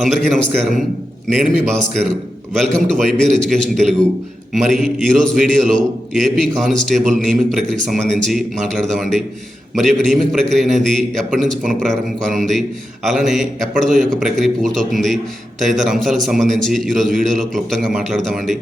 అందరికీ నమస్కారం. నేను మీ Bhaskar. Welcome to YBR education Telugu. మరి ఈరోజు వీడియోలో ఏపీ కానిస్టేబుల్ నియమిక ప్రక్రియకు సంబంధించి మాట్లాడదామండి. మరి యొక్క నియమిక ప్రక్రియ అనేది ఎప్పటి నుంచి పునఃప్రారంభం కానుంది? అలానే ఎప్పటిదో ఈ యొక్క ప్రక్రియ పూర్తవుతుంది. తదితర అంశాలకు సంబంధించి ఈరోజు వీడియోలో క్లుప్తంగా మాట్లాడదామండి.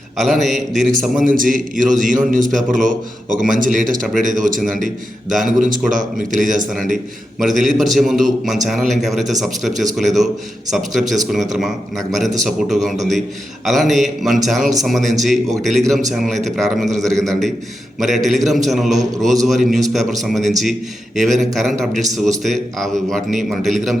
అలానే దీనికి సంబంధించి ఈరోజు ఈనాడు న్యూస్ పేపర్లో ఒక మంచి లేటెస్ట్ అప్డేట్ అయితే వచ్చిందండి. దాని గురించి కూడా మీకు తెలియజేస్తానండి. మరి తెలియపరిచే ముందు మన ఛానల్ ఇంకా ఎవరైతే సబ్స్క్రైబ్ చేసుకోలేదో సబ్స్క్రైబ్ చేసుకుని మిత్రమా నాకు మరింత సపోర్టివ్గా ఉంటుంది. అలానే మన ఛానల్కి సంబంధించి ఒక టెలిగ్రామ్ ఛానల్ అయితే ప్రారంభించడం జరిగిందండి. మరి ఆ టెలిగ్రామ్ ఛానల్లో రోజువారీ న్యూస్ పేపర్ సంబంధించి ఏవైనా కరెంట్ అప్డేట్స్ వస్తే అవి వాటిని మన టెలిగ్రామ్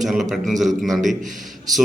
ఛానల్లో పెట్టడం జరుగుతుందండి. సో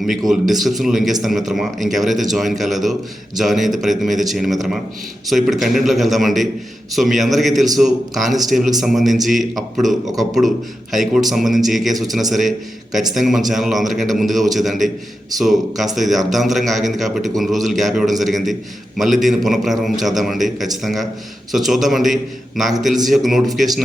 మీకు డిస్క్రిప్షన్లో లింక్ ఇస్తాను మిత్రమా. ఇంకెవరైతే జాయిన్ కాలేదో జాయిన్ అయితే ప్రయత్నం అయితే చేయండి మిత్రమా. సో ఇప్పుడు కంటెంట్లోకి వెళ్దామండి. సో మీ అందరికీ తెలుసు కానిస్టేబుల్కి సంబంధించి అప్పుడు ఒకప్పుడు హైకోర్టు సంబంధించి ఏ కేసు వచ్చినా సరే ఖచ్చితంగా మన ఛానల్లో అందరికంటే ముందుగా వచ్చేదండి. సో కాస్త ఇది అర్ధాంతరంగా ఆగింది కాబట్టి కొన్ని రోజులు గ్యాప్ ఇవ్వడం జరిగింది. మళ్ళీ దీన్ని పునఃప్రారంభం చేద్దామండి ఖచ్చితంగా. సో చూద్దామండి. నాకు తెలిసి ఒక నోటిఫికేషన్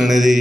అనేది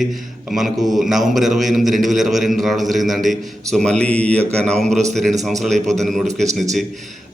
మనకు నవంబర్ ఇరవై ఎనిమిది రెండు వేల ఇరవై రెండు రావడం జరిగిందండి. సో మళ్ళీ ఈ యొక్క నవంబర్ వస్తే రెండు సంవత్సరాలు అయిపోతుందండి నోటిఫికేషన్ ఇచ్చి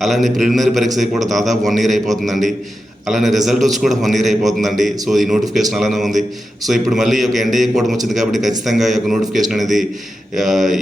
అలానే ప్రిలిమినరీ పరీక్ష కూడా దాదాపు వన్ ఇయర్ అయిపోతుందండి. అలానే రిజల్ట్ వచ్చి కూడా వన్ ఇయర్ అయిపోతుందండి. సో ఈ నోటిఫికేషన్ అలానే ఉంది. సో ఇప్పుడు మళ్ళీ ఈ యొక్క ఎన్డీఏ కూడా వచ్చింది కాబట్టి ఖచ్చితంగా ఈ యొక్క నోటిఫికేషన్ అనేది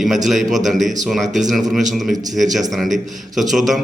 ఈ మధ్యలో అయిపోద్దండి. సో నాకు తెలిసిన ఇన్ఫర్మేషన్ మీకు షేర్ చేస్తానండి. సో చూద్దాం.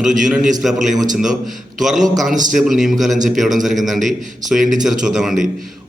ఈరోజు యూనియన్ న్యూస్ పేపర్లో ఏమొచ్చిందో? త్వరలో కానిస్టేబుల్ నియమకాలు అని చెప్పి ఇవ్వడం జరిగిందండి. సో ఏంటి ఇచ్చారో చూద్దామండి.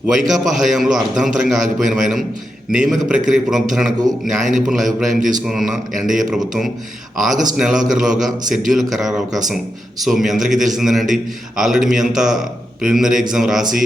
వైకాపా హయాంలో అర్ధాంతరంగా ఆగిపోయిన వైనం నియామక ప్రక్రియ పునరుద్ధరణకు న్యాయ నిపుణుల అభిప్రాయం తీసుకున్న ఎన్డీఏ ప్రభుత్వం ఆగస్టు నెలాఖరులోగా షెడ్యూల్ ఖరారు అవకాశం సో మీ అందరికీ తెలిసిందేనండి. ఆల్రెడీ మీ అంతా ప్రిలిమినరీ ఎగ్జామ్ రాసి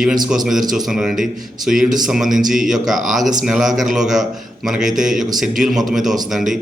ఈవెంట్స్ కోసం ఎదురు చూస్తున్నారండి. సో ఈవెంట్స్ సంబంధించి ఈ యొక్క ఆగస్ట్ నెలాఖరులోగా మనకైతే ఈ యొక్క షెడ్యూల్ మొత్తం అయితే వస్తుందండి.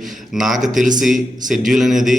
నాకు తెలిసి షెడ్యూల్ అనేది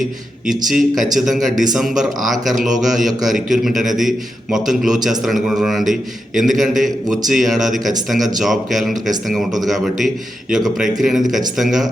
ఇచ్చి ఖచ్చితంగా డిసెంబర్ ఆఖరిలోగా ఈ యొక్క రిక్రూట్మెంట్ అనేది మొత్తం క్లోజ్ చేస్తారనుకుంటున్నానండి. ఎందుకంటే వచ్చే ఏడాది ఖచ్చితంగా జాబ్ క్యాలెండర్ ఖచ్చితంగా ఉంటుంది కాబట్టి ఈ యొక్క ప్రక్రియ అనేది ఖచ్చితంగా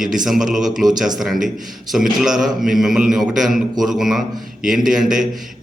ఈ డిసెంబర్లోగా క్లోజ్ చేస్తారండి. సో మిత్రులారా మీ మిమ్మల్ని ఒకటే కోరుకున్నా ఏంటి అంటే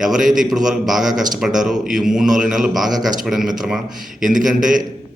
ఎవరైతే ఇప్పటి వరకు బాగా కష్టపడ్డారో ఈ మూడు నాలుగు నెలలు బాగా కష్టపడాను మిత్రమా? ఎందుకంటే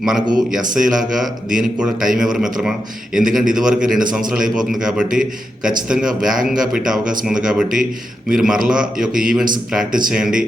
మనకు ఎస్ఐ లాగా దీనికి కూడా టైం ఎవరు మిత్రమా? ఎందుకంటే ఇదివరకు రెండు సంవత్సరాలు అయిపోతుంది కాబట్టి ఖచ్చితంగా వేగంగా పెట్టే అవకాశం ఉంది కాబట్టి మీరు మరలా ఈ యొక్క ఈవెంట్స్ ప్రాక్టీస్ చేయండి.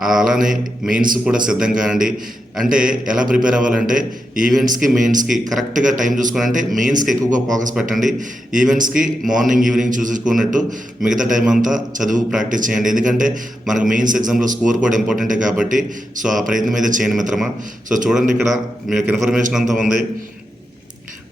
అలానే మెయిన్స్ కూడా సిద్ధంగా అండి. అంటే ఎలా ప్రిపేర్ అవ్వాలంటే ఈవెంట్స్కి మెయిన్స్కి కరెక్ట్గా టైం చూసుకుని అంటే మెయిన్స్కి ఎక్కువగా ఫోకస్ పెట్టండి. ఈవెంట్స్కి మార్నింగ్ ఈవినింగ్ చూసుకున్నట్టు మిగతా టైం అంతా చదువు ప్రాక్టీస్ చేయండి. ఎందుకంటే మనకు మెయిన్స్ ఎగ్జామ్లో స్కోర్ కూడా ఇంపార్టెంటే కాబట్టి సో ఆ ప్రయత్నం అయితే చేయండి మిత్రమా. సో చూడండి ఇక్కడ మీ యొక్క ఇన్ఫర్మేషన్ అంతా ఉంది.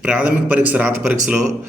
ప్రాథమిక పరీక్ష రాత పరీక్షలో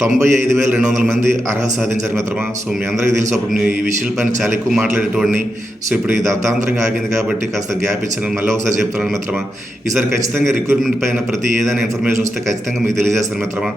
తొంభై ఐదు వేల రెండు వందల మంది అర్హత సాధించారు మిత్రమా. సో మీ అందరికీ తెలుసు అప్పుడు నేను ఈ విషయాలపైన చాలా ఎక్కువ మాట్లాడేటోడిని. సో ఇప్పుడు ఇది అర్ధాంతరంగా ఆగింది కాబట్టి కాస్త గ్యాప్ ఇచ్చాను. మళ్ళీ ఒకసారి చెప్తున్నాను మిత్రమా. ఈసారి ఖచ్చితంగా రిక్రూట్మెంట్ పైన ప్రతి ఏదైనా ఇన్ఫర్మేషన్ వస్తే ఖచ్చితంగా మీకు తెలియజేస్తాను మిత్రమా.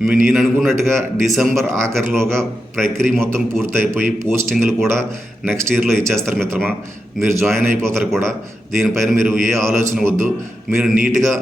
మీ నేను అనుకున్నట్టుగా డిసెంబర్ ఆఖరిలోగా ప్రక్రియ మొత్తం పూర్తయిపోయి పోస్టింగ్లు కూడా నెక్స్ట్ ఇయర్లో ఇచ్చేస్తారు మిత్రమా. మీరు జాయిన్ అయిపోతారు కూడా. దీనిపైన మీరు ఏ ఆలోచన వద్దు. మీరు నీట్గా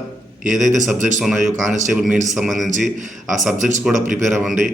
ఏదైతే సబ్జెక్ట్స్ ఉన్నాయో కానిస్టేబుల్ మెయిన్స్కి సంబంధించి ఆ సబ్జెక్ట్స్ కూడా ప్రిపేర్ అవ్వండి.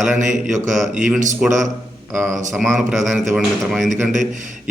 అలానే ఈ యొక్క ఈవెంట్స్ కూడా సమాన ప్రాధాన్యత ఇవ్వండి మిత్రమా. ఎందుకంటే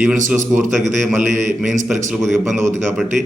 ఈవెంట్స్లో స్కోర్ తగ్గితే మళ్ళీ మెయిన్స్ పరీక్షలో కొద్దిగా ఇబ్బంది అవుతుంది కాబట్టి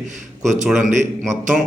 కొద్ది చూడండి. మొత్తం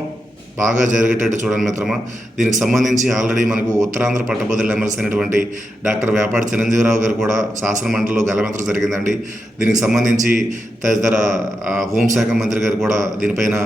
బాగా జరిగేటట్టు చూడండి మిత్రమా. దీనికి సంబంధించి ఆల్రెడీ మనకు ఉత్తరాంధ్ర పట్టభద్రులు ఎమ్మెల్సీ అయినటువంటి డాక్టర్ వేపాటి చిరంజీవిరావు గారు కూడా శాసన మండలిలో గలమెత్ర జరిగిందండి. దీనికి సంబంధించి తదితర హోంశాఖ మంత్రి గారు కూడా దీనిపైన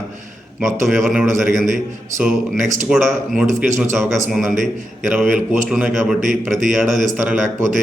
మొత్తం వివరణ ఇవ్వడం జరిగింది. సో నెక్స్ట్ కూడా నోటిఫికేషన్ వచ్చే అవకాశం ఉందండి. ఇరవై వేల పోస్టులు ఉన్నాయి కాబట్టి ప్రతి ఏడాది ఇస్తారా లేకపోతే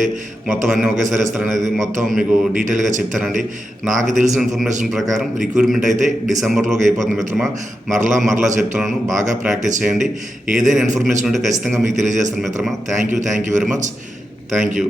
మొత్తం అన్నీ ఒకేసారి ఇస్తారనేది మొత్తం మీకు డీటెయిల్గా చెప్తానండి. నాకు తెలిసిన ఇన్ఫర్మేషన్ ప్రకారం రిక్రూట్మెంట్ అయితే డిసెంబర్లోకి అయిపోతుంది మిత్రమా. మరలా మరలా చెప్తున్నాను బాగా ప్రాక్టీస్ చేయండి. ఏదైనా ఇన్ఫర్మేషన్ ఉంటే ఖచ్చితంగా మీకు తెలియజేస్తాను మిత్రమా. Thank you thank you very much thank you